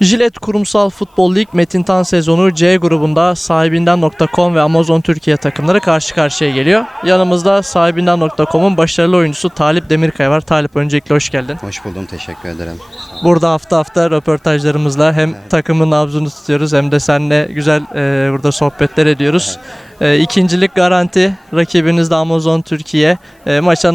Jilet Kurumsal Futbol Lig Metin Tan sezonu C grubunda sahibinden.com ve Amazon Türkiye takımları karşı karşıya geliyor. Yanımızda sahibinden.com'un başarılı oyuncusu Talip Demirkaya var. Talip öncelikle hoş geldin. Hoş buldum, teşekkür ederim. Burada hafta hafta röportajlarımızla hem takımın nabzını tutuyoruz hem de seninle güzel e, burada sohbetler ediyoruz. E, ikincilik garanti. Rakibiniz de Amazon Türkiye. E, maça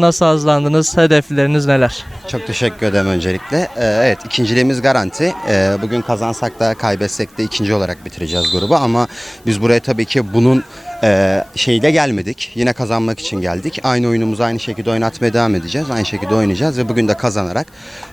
nasıl hazırlandınız? Hedefleriniz neler? Çok teşekkür ederim öncelikle. Ee, evet, ikinciliğimiz garanti. Bugün kazansak da kaybetsek de ikinci olarak bitireceğiz grubu ama biz buraya tabii ki bunun e, şeyle gelmedik. Yine kazanmak için geldik. Aynı oyunumuzu aynı şekilde oynatmaya devam edeceğiz. Aynı şekilde oynayacağız ve bugün de kazanarak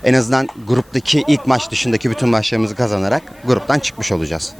en azından gruptaki ilk maç dışındaki bütün maçlarımızı kazanarak gruptan çıkmış olacağız.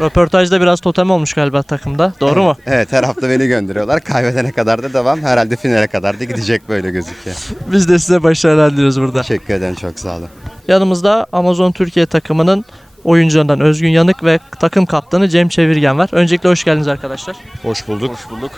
Röportajda biraz totem olmuş galiba takımda. Doğru mu? Evet, her hafta beni gönderiyorlar. Kaybedene kadar da devam. Herhalde finale kadar da gidecek böyle gözüküyor. Biz de size başarılar diliyoruz burada. Teşekkür ederim, çok sağ olun. Yanımızda Amazon Türkiye takımının oyuncularından Özgün Yanık ve takım kaptanı Cem Çevirgen var. Öncelikle hoş geldiniz arkadaşlar. Hoş bulduk. Hoş bulduk.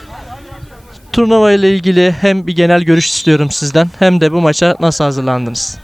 Turnuva ile ilgili hem bir genel görüş istiyorum sizden hem de bu maça nasıl hazırlandınız?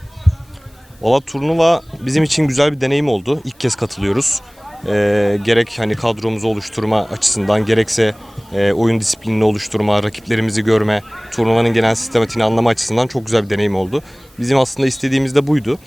Valla turnuva bizim için güzel bir deneyim oldu. İlk kez katılıyoruz. Ee, gerek hani kadromuzu oluşturma açısından gerekse e, oyun disiplinini oluşturma, rakiplerimizi görme, turnuvanın genel sistematiğini anlama açısından çok güzel bir deneyim oldu. Bizim aslında istediğimiz de buydu.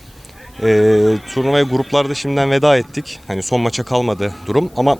Ee, turnuvaya gruplarda şimdiden veda ettik. Hani son maça kalmadı durum ama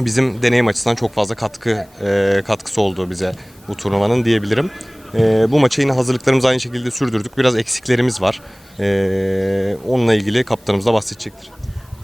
bizim deneyim açısından çok fazla katkı e, katkısı oldu bize bu turnuvanın diyebilirim. E, bu maça yine hazırlıklarımızı aynı şekilde sürdürdük. Biraz eksiklerimiz var. E, onunla ilgili kaptanımız da bahsedecektir.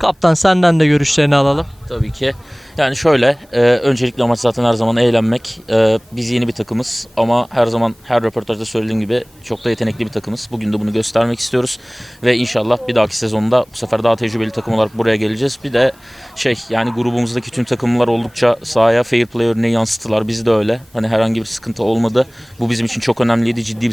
Kaptan senden de görüşlerini alalım. Tabii ki. Yani şöyle, e, öncelikle amaç zaten her zaman eğlenmek. E, biz yeni bir takımız ama her zaman her röportajda söylediğim gibi çok da yetenekli bir takımız. Bugün de bunu göstermek istiyoruz ve inşallah bir dahaki sezonda bu sefer daha tecrübeli takım olarak buraya geleceğiz. Bir de şey yani grubumuzdaki tüm takımlar oldukça sahaya fair play örneği yansıttılar. Biz de öyle. Hani herhangi bir sıkıntı olmadı. Bu bizim için çok önemliydi. Ciddi bir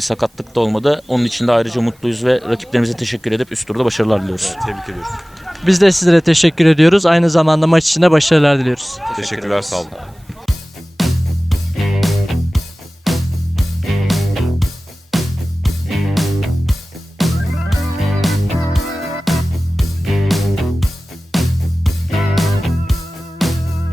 sakatlık da olmadı. Onun için de ayrıca mutluyuz ve rakiplerimize teşekkür edip üst turda başarılar diliyoruz. Tebrik ediyoruz. Biz de sizlere teşekkür ediyoruz. Aynı zamanda maç için de başarılar diliyoruz. Teşekkürler, sağ olun.